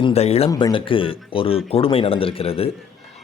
இந்த இளம்பெண்ணுக்கு ஒரு கொடுமை நடந்திருக்கிறது.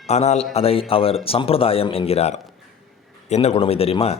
ஆனால் அதை அவர் சம்பிரதாயம் என்கிறார். என்ன கொடுமை தெரியுமா?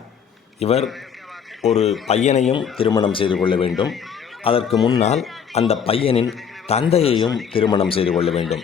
இவர் ஒரு பையனையும் திருமணம் செய்து கொள்ள வேண்டும். அதற்கு முன்னால் அந்த பையனின் தந்தையையும் திருமணம் செய்து கொள்ள வேண்டும்.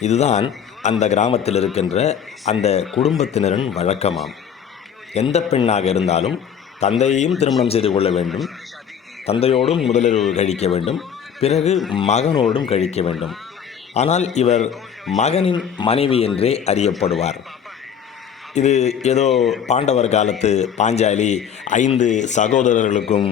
இதுதான் அந்த கிராமத்தில் இருக்கின்ற அந்த குடும்பத்தினரின் வழக்கமாம். எந்த பெண்ணாக இருந்தாலும் தந்தையையும் திருமணம் செய்து கொள்ள வேண்டும். தந்தையோடும் முதலிரவு கழிக்க வேண்டும். பிறகு மகனோடும் கழிக்க வேண்டும். ஆனால் இவர் மகனின் மனைவி என்றே அறியப்படுவார். இது ஏதோ பாண்டவர் காலத்து பாஞ்சாலி ஐந்து சகோதரர்களுக்கும்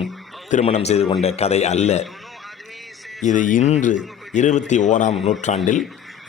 திருமணம் செய்து கொண்ட கதை அல்ல. இது இன்று இருபத்தி ஓராம் நூற்றாண்டில்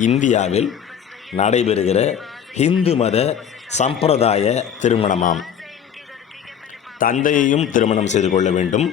இந்தியாவில் நடைபெறுகிற இந்து மத சம்பிரதாய திருமணமாம். தந்தையையும் திருமணம் செய்து கொள்ள வேண்டும்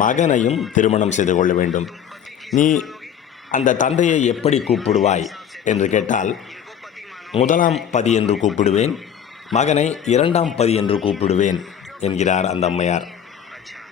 மகனையும் திருமணம் செய்து கொள்ள வேண்டும். நீ அந்த தந்தையை எப்படி கூப்பிடுவாய் என்று கேட்டால் முதலாம் பதி என்று கூப்பிடுவேன் மகனை இரண்டாம் பதி என்று கூப்பிடுவேன் என்கிறார் அந்த அம்மையார்.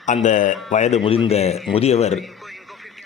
அந்த வயது முதிர்ந்த முதியவர்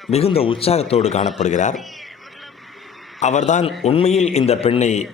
மிகுந்த உற்சாகத்தோடு காணப்படுகிறார். அவர்தான் உண்மையில் இந்த பெண்ணை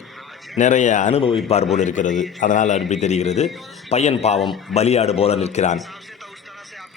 நிறைய அனுபவிப்பார் போல் இருக்கிறது. அதனால் அப்படி தெரிகிறது பையன் பாவம் பலியாடு போல நிற்கிறான்.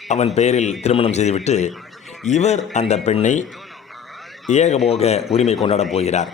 அவன் பெயரில் திருமணம் செய்துவிட்டு இவர் அந்த பெண்ணை ஏகபோக உரிமை கொண்டாடப் போகிறார்.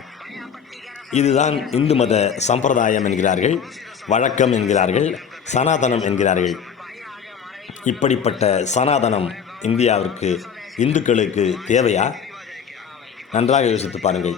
இதுதான் இந்து மத சம்பிரதாயம் என்கிறார்கள் வழக்கம் என்கிறார்கள் சனாதனம் என்கிறார்கள். இப்படிப்பட்ட சனாதனம் இந்தியாவிற்கு இந்துக்களுக்கு தேவையா? நன்றாக யோசித்து பாருங்கள்.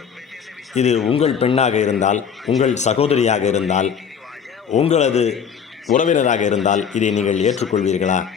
இது உங்கள் பெண்ணாக இருந்தால் உங்கள் சகோதரியாக இருந்தால் உங்களது உறவினராக இருந்தால் இதை நீங்கள் ஏற்றுக்கொள்வீர்களா?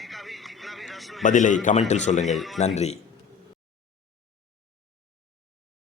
பதிலை கமெண்ட்டில் சொல்லுங்கள். நன்றி.